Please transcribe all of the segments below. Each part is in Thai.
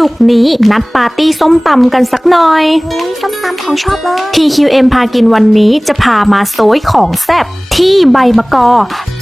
สุกร์นี้นัดปาร์ตี้ส้มตำกันสักหน่อย อุ้ยส้มตำของชอบเลย TQM พากินวันนี้จะพามาโซยของแซ่บที่ใบมะกอ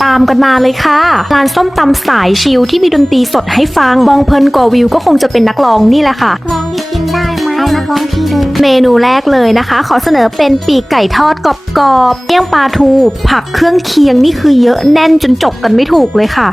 ตามกันมาเลยค่ะ ร้านส้มตำสายชิลที่มีดนตรีสดให้ฟัง มองเพลินกว่าวิวก็คงจะเป็นนักร้องนี่แหละค่ะ ลองที่กินได้ไหมเอานักร้องที่หนึ่งเมนูแรกเลยนะคะ ขอเสนอเป็นปีกไก่ทอดกรอบๆเมี่ยงปลาทู ผักเครื่องเคียงนี่คือเยอะแน่นจนจบกันไม่ถูกเลยค่ะ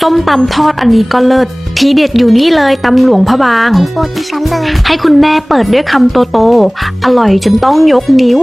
ส้มตำทอดอันนี้ก็เลิศ ทีเด็ดอยู่นี่เลยตำหลวงพระบาง โปรดที่ฉันเลย ให้คุณแม่เปิดด้วยคำโตๆ อร่อยจนต้องยกนิ้ว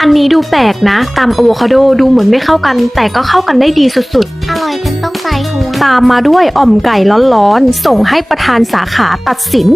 อันนี้ดูแปลกนะตำอะโวคาโดดูเหมือนไม่เข้ากัน แต่ก็เข้ากันได้ดีสุดอร่อยจนต้องใส่หัว ๆ ตามมาด้วยอ่อมไก่ร้อนๆ ส่งให้ประธานสาขาตัดสิน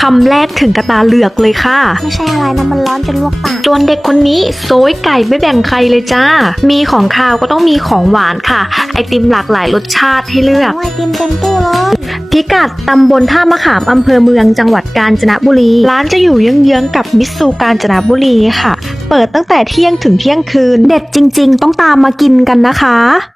คำแรกถึงกระตาเหลือกเลยค่ะ ไม่ใช่อะไรนะมันร้อนจนลวกปากส่วนเด็กคนนี้โซยไก่ไม่แบ่งใครเลยจ้า มีของคาวก็ต้องมีของหวานค่ะ ไอติมหลากหลายรสชาติให้เลือก โอ้ยเต็มเต็มตู้เลยพิกัดตำบลท่ามะขามอำเภอเมืองจังหวัดกาญจนบุรี ร้านจะอยู่เยื้องๆกับมิสซูกาญจนบุรีค่ะ เปิดตั้งแต่เที่ยงถึงเที่ยงคืน เด็ดจริง ๆ ต้องตามมากินกันนะคะ